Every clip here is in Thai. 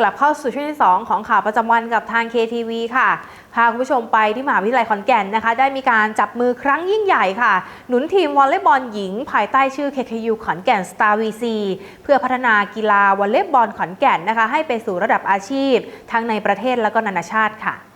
กลับเข้าสู่ช่วงที่ 2 ของข่าวประจำวันกับทาง KTV ค่ะ พาคุณผู้ชมไปที่มหาวิทยาลัยขอนแก่นนะคะ ได้มีการจับมือครั้งยิ่งใหญ่ค่ะ หนุนทีมวอลเลย์บอลหญิง ภายใต้ชื่อ KKU ขอนแก่น Star VC เพื่อพัฒนากีฬาวอลเลย์บอลขอนแก่นนะคะ ให้ไปสู่ระดับอาชีพ ทั้งในประเทศและก็นานาชาติค่ะ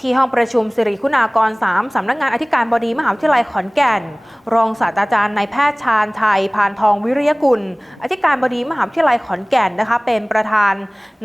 ที่ห้องประชุมสิริคุณากร 3 สำนักงานอธิการบดีมหาวิทยาลัยขอนแก่น รองศาสตราจารย์นายแพทย์ชาญไทยพานทองวิริยกุล อธิการบดีมหาวิทยาลัยขอนแก่นนะคะ เป็นประธาน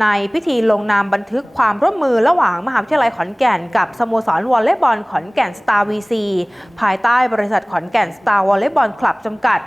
ในพิธีลงนามบันทึกความร่วมมือระหว่างมหาวิทยาลัยขอนแก่น กับสโมสรวอลเลย์บอลขอนแก่นสตาร์วีซีภายใต้บริษัทขอนแก่นสตาร์วอลเลย์บอลคลับจำกัด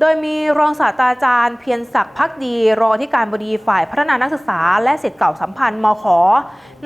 โดยมีรองศาสตราจารย์เพียรศักดิ์พักดีรองที่การบดีฝ่ายพัฒนานักศึกษา และสิทธิเก่าสัมพันธ์มข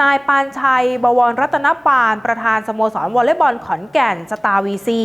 นายปานชัยบวรรัตนนปานประธานสโมสรวอลเลย์บอลขอนแก่นสตาร์วีซี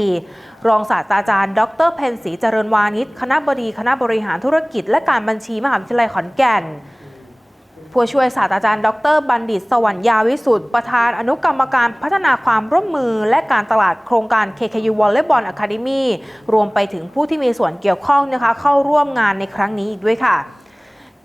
รองศาสตราจารย์ ดรเพนศรีเจริญวานิชคณะบดีคณะบริหารธุรกิจ และการบัญชีมหาวิทยาลัยขอนแก่นผู้ช่วยศาสตราจารย์ ดร บัณฑิต สวรรยาวิสุทธ์ประธานอนุกรรมการพัฒนาความร่วมมือ และการตลาดโครงการ KKU Volleyball Academy รวมไปถึงผู้ที่มีส่วนเกี่ยวข้องนะคะเข้าร่วมงานในครั้งนี้อีกด้วยค่ะ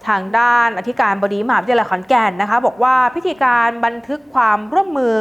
ทางด้านอธิการบดีมหาวิทยาลัยขอนแก่นนะคะ บอกว่าพิธีการบันทึกความร่วมมือ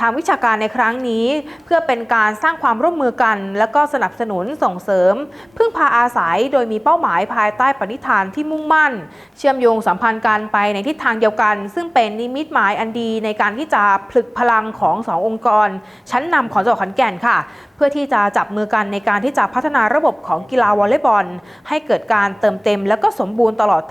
ทางวิชาการในครั้งนี้ เพื่อเป็นการสร้างความร่วมมือกัน และก็สนับสนุนส่งเสริม พึ่งพาอาศัยโดยมีเป้าหมายภายใต้ปณิธานที่มุ่งมั่น เชื่อมโยงสัมพันธ์กันไปในทิศทางเดียวกัน ซึ่งเป็นนิมิตหมายอันดีในการที่จะผลึกพลังของสององค์กร ชั้นนำของจังหวัดขอนแก่นค่ะ เพื่อที่จะจับมือกันในการที่จะพัฒนาระบบของกีฬาวอลเลย์บอล ให้เกิดการเติมเต็ม และก็สมบูรณ์ตลอด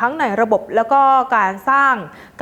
ทั้งในระบบ แล้วก็การสร้าง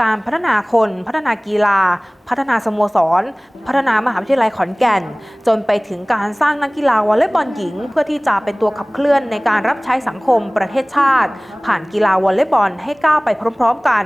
การพัฒนาคน พัฒนากีฬา พัฒนาสโมสรพัฒนามหาวิทยาลัยขอนแก่น จนไปถึงการสร้างนักกีฬาวอลเลย์บอลหญิง เพื่อที่จะเป็นตัวขับเคลื่อนในการรับใช้สังคมประเทศชาติ ผ่านกีฬาวอลเลย์บอลให้ก้าวไปพร้อมๆกัน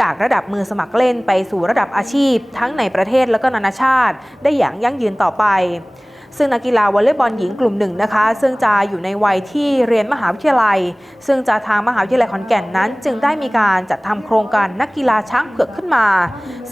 จากระดับมือสมัครเล่นไปสู่ระดับอาชีพ ทั้งในประเทศและก็นานาชาติ ได้อย่างยั่งยืนต่อไป ซึ่งนักกีฬาวอลเลย์บอลหญิงกลุ่มหนึ่งนะคะ ซึ่งจะอยู่ในวัยที่เรียนมหาวิทยาลัย ซึ่งจะทางมหาวิทยาลัยขอนแก่นนั้น จึงได้มีการจัดทำโครงการนักกีฬาช้างเผือกขึ้นมา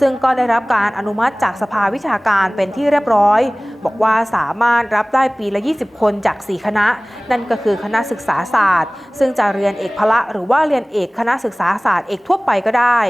ซึ่งก็ได้รับการอนุมัติจากสภาวิชาการเป็นที่เรียบร้อย บอกว่าสามารถรับได้ปีละ 20 คนจาก 4 คณะ นั่นก็คือคณะศึกษาศาสตร์ ซึ่งจะเรียนเอกพละหรือว่าเรียนเอกคณะศึกษาศาสตร์เอกทั่วไปก็ได้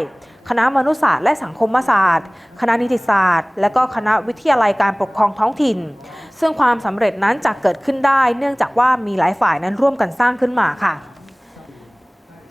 คณะมนุษยศาสตร์และสังคมศาสตร์ คณะนิติศาสตร์ และก็คณะวิทยาลัยการปกครองท้องถิ่น ซึ่งความสำเร็จนั้นจะเกิดขึ้นได้ เนื่องจากว่ามีหลายฝ่ายนั้นร่วมกันสร้างขึ้นมาค่ะ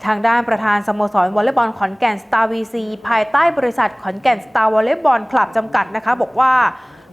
ทางด้านประธานสโมสรวอลเลย์บอลขอนแก่นสตาร์วีซีภายใต้บริษัทขอนแก่นสตาร์วอลเลย์บอลคลับจำกัดนะคะ บอกว่า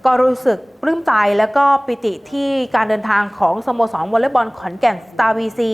ก็รู้สึกปลื้มใจและก็ปิติที่การเดินทางของสโมสรวอลเลย์บอลขอนแก่นสตาร์วีซี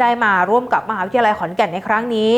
ได้มาร่วมกับมหาวิทยาลัยขอนแก่นในครั้งนี้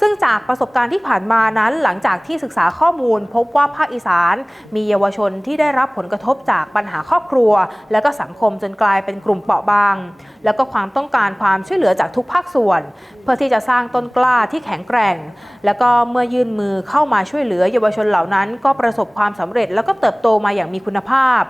ซึ่งจากประสบการณ์ที่ผ่านมานั้นหลังจากที่ศึกษาข้อมูล พบว่าภาคอีสาน มีเยาวชนที่ได้รับผลกระทบจากปัญหาครอบครัว และก็สังคมจนกลายเป็นกลุ่มเปราะบาง แล้วก็ความต้องการความช่วยเหลือจากทุกภาคส่วน เพื่อที่จะสร้างต้นกล้าที่แข็งแกร่ง แล้วก็เมื่อยื่นมือเข้ามาช่วยเหลือเยาวชนเหล่านั้น ก็ประสบความสำเร็จแล้วก็เติบโตมาอย่างมีคุณภาพ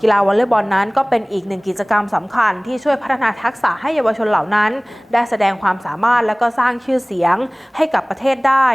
กีฬาวอลเลย์บอลนั้นก็เป็นอีกหนึ่งกิจกรรมสำคัญที่ช่วยพัฒนาทักษะให้เยาวชนเหล่านั้น ได้แสดงความสามารถและก็สร้างชื่อเสียงให้กับประเทศได้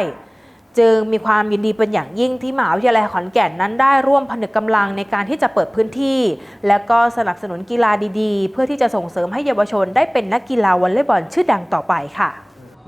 จึงมีความยินดีเป็นอย่างยิ่งที่มหาวิทยาลัยขอนแก่นนั้นได้ร่วมผนึกกำลังในการที่จะเปิดพื้นที่ และก็สนับสนุนกีฬาดีๆ เพื่อที่จะส่งเสริมให้เยาวชนได้เป็นนักกีฬาวอลเลย์บอลชื่อดังต่อไปค่ะ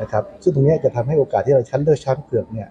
นะครับซึ่งตรงนี้จะทำให้โอกาสที่เราชั้นเลือกช้างเผือกเนี่ย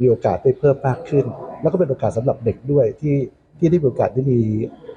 มีโอกาสได้เพิ่มมากขึ้น แล้วก็เป็นโอกาสสำหรับเด็กด้วยที่ ที่ได้มีโอกาสได้มี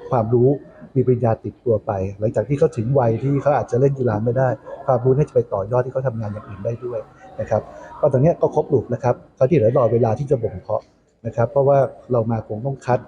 ความรู้มีปริญญาติดตัวไป หลังจากที่เขาถึงวัยที่เขาอาจจะเล่นกีฬาไม่ได้ ความรู้นี่จะไปต่อยอดที่เขาทำงานอย่างอื่นได้ด้วยนะครับก็ตรงนี้ก็ครบลูกนะครับเขาที่เหลือรอเวลาที่จะบ่มเพาะนะครับ เพราะว่าเรามาคงต้องคัด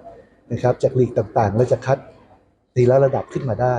นะครับจากลีกต่างๆแล้วจะคัดทีละระดับขึ้นมาได้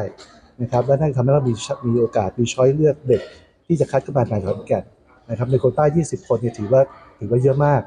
นะครับและนั่นทำให้เรามีมีโอกาสมีช้อยเลือกเด็กที่จะคัดขึ้นมาในขอนแก่นนะครับในโคต้า 20 คนเนี่ยถือว่าถือว่าเยอะมาก